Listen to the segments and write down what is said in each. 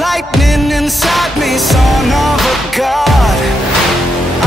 lightning inside me, son of a god.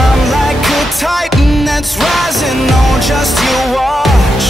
I'm like a titan that's rising, oh, just you watch.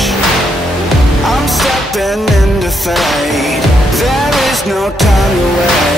I'm stepping into fate. There is no time to wait.